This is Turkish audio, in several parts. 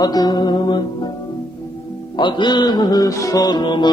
adımı Adımı sorma.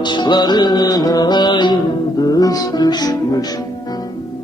Saçlarına yıldız düşmüş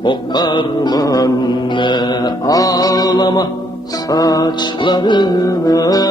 Koparma anne ağlama. Saçlarına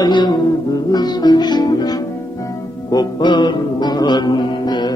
yıldız düşmüş Koparma anne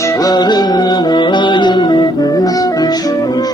Saçlarına yıldız düşmüş.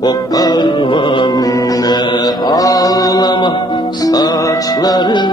Koparma anne ağlama. Saçlarına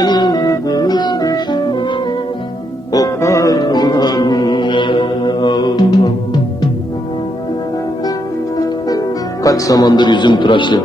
yıldız düşmüş. Koparma anne ağlama. Kaç zamandır yüzüm tıraşlı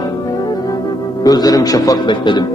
Gözlerim şafak bekledim.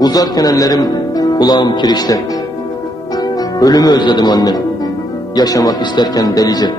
Uzarken ellerim kulağım kirişte Ölümü özledim anne. Yaşamak isterken delice.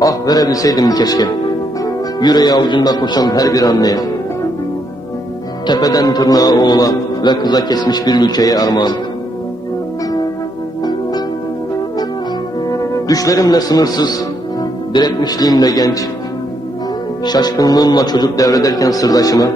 Ah verebilseydim keşke. Yüreği avucunda koşan her bir anneye. Tepeden tırnağa oğula ve kıza kesmiş bir ülkeye armağan. Düşlerimle sınırsız Diretmişliğimle genç Şaşkınlığımla çocuk devrederken sırdaşıma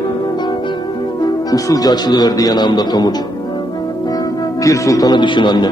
Usulca açılıverdi yanağımda tomurcuk Pir Sultan'ı düşün anne.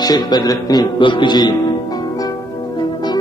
Şeyh Bedrettin'i, Börklüce'yi.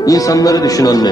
İnsanları düşün anne.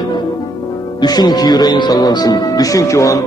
Düşün ki yüreğin sallansın. Düşün ki o an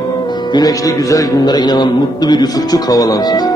güneşli güzel günlere inanan mutlu bir Yusufçuk havalansın.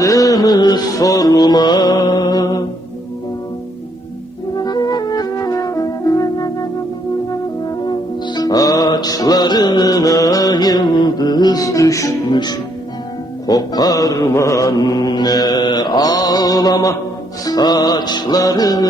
Adımı sorma. Saçlarına yıldız düşmüş. Koparma anne ağlama. Saçlarına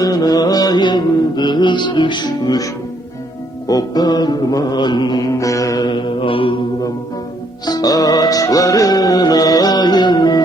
yıldız düşmüş. Koparma anne ağlama. Saçlarına yıldız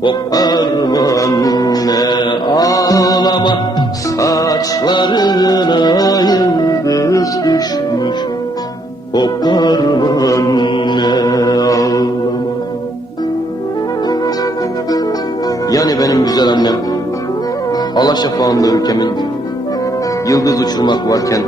Koparma anne ağlama? Saçlarına yıldız düşmüş. Koparma anne ağlama? Yani benim güzel annem Alaşafağında ülkemin Yıldız uçurmak varken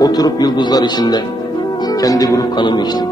Oturup yıldızlar içinde Kendi vurup kanımı içtim.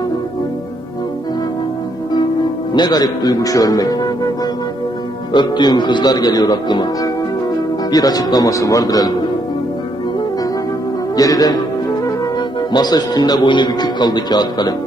Ne garip duygu şu ölmek Öptüğüm kızlar geliyor aklıma. Bir açıklaması vardır elbet. Geride masa üstünde boynu bükük kaldı kağıt kalem.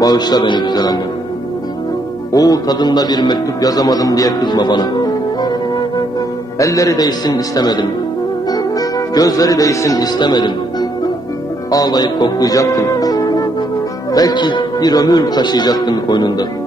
Bağışla beni güzel annem. Oğul tadında bir mektup yazamadım diye kızma bana. Elleri değsin istemedim. Gözleri değsin istemedim. Ağlayıp koklayacaktım. Belki bir ömür taşıyacaktım koynunda.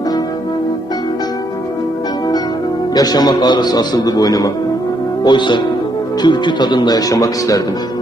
Yaşamak ağrısı asıldı boynuma. Oysa türkü tadında yaşamak isterdim.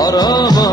Arama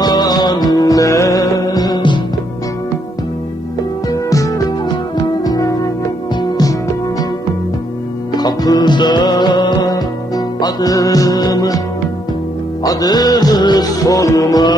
Kapıda adımı Adımı sorma.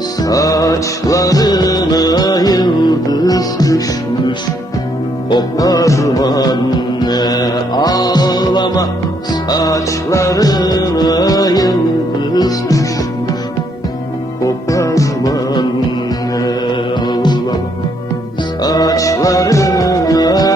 Saçlarına yıldız düşmüş Koparma anne Ağlama saçlarına yıldız düşmüş. Koparma anne ağlama saçlarına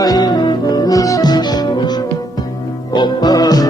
yıldız düşmüş. Koparma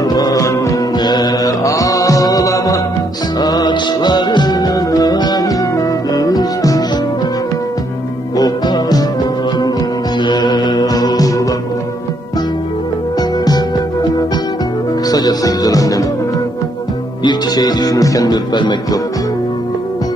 düşünürken ürpermek yok.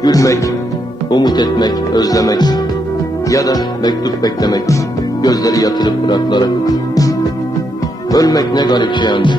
Gülmek, umut etmek, özlemek Ya da mektup beklemek Gözleri yatırıp bırakılarak. Ölmek ne garip şey anne.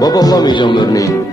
Baba olamayacağım örneğin.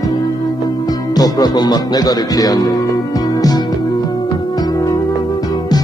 Toprak olmak ne garip şey anne.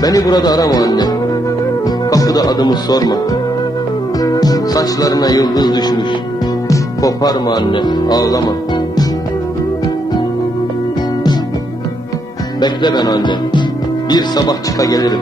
Beni burada arama anne. Kapıda adımı sorma. Saçlarına yıldız düşmüş Koparma anne ağlama. Bekle ben anne. Bir sabah çıka gelirim.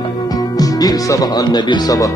Bir sabah anne bir sabah.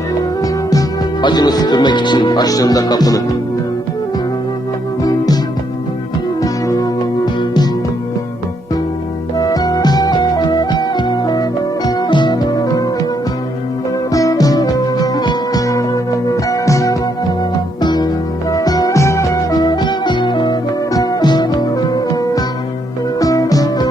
Acını süpürmek için açtığımda kapını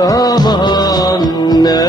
Anne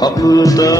Kapıda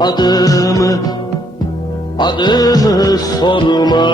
adımı Adımı sorma.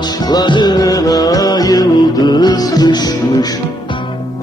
Saçlarına yıldız düşmüş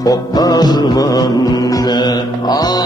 Koparma anne ağlama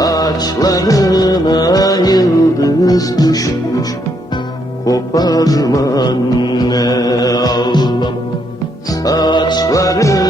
Saçlarına yıldız düşmüş. Koparma anne ağlama. Saçlarına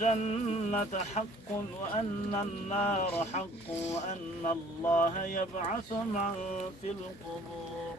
الجنة حق وأن النار حق وأن الله يبعث من في القبور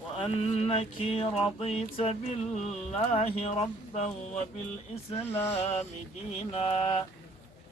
وأنك رضيت بالله ربا وبالإسلام دينا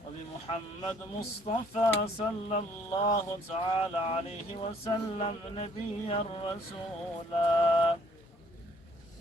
وبمحمد مصطفى صلى الله تعالى عليه وسلم نبيا رسولا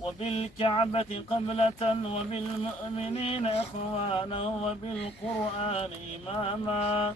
وبالكعبة قبلة وبالمؤمنين إخوانا وبالقرآن إماما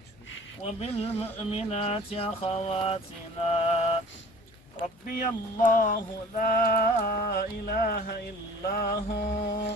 وبالمؤمنات أخواتنا. ربي الله لا إله إلا هو.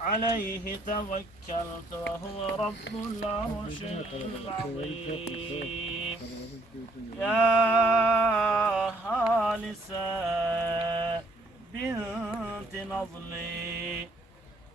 عليه توكلت وهو رب العرش العظيم. يا هالسة نضلي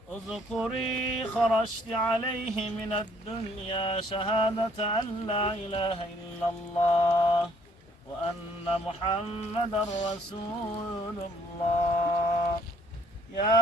اذكري خرجت عليه من الدنيا شهادة أن لا إله إلا الله وأن محمدا رسول الله. يا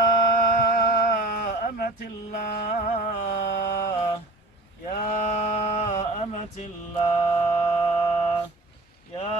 أمة الله يا أمة الله يا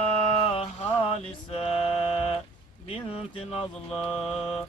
هالسة بنت نضلة.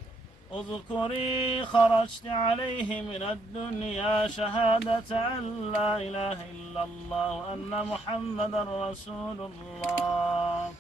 اذكري خرجت عليه من الدنيا شهادة أن لا إله إلا الله وأن محمدا رسول الله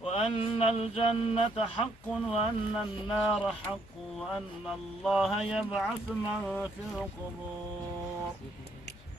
وأن الجنة حق وأن النار حق وأن الله يبعث من في القبور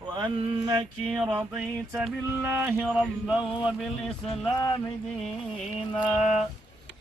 وأنك رضيت بالله ربا وبالإسلام دينا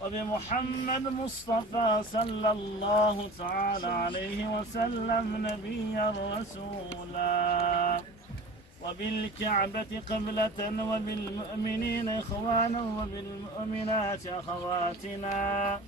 وبمحمد مصطفى صلى الله تعالى عليه وسلم نبيا رسولا وبالكعبة قبلة وبالمؤمنين إخوانا وبالمؤمنات أخواتنا.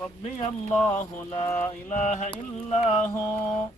ربي الله لا إله إلا هو.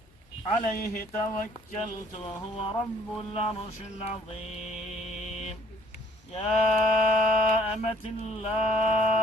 عليه توكلت وهو رب العرش العظيم. يا أمة الله.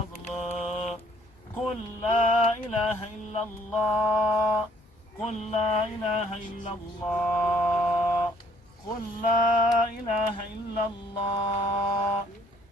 نضل قل لا إله إلا الله. قل لا إله إلا الله. قل لا إله إلا الله.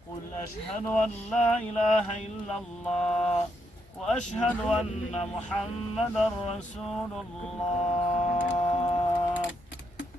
قل أشهد أن لا إله إلا الله. وأشهد أن محمدا رسول الله.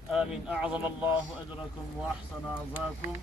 آمين. أعظم الله أجركم وأحسن عزاكم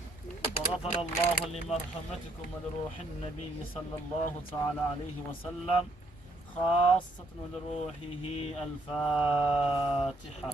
وغفر الله لمرحمتكم ولروح النبي صلى الله تعالى عليه وسلم خاصة ولروحه الفاتحة.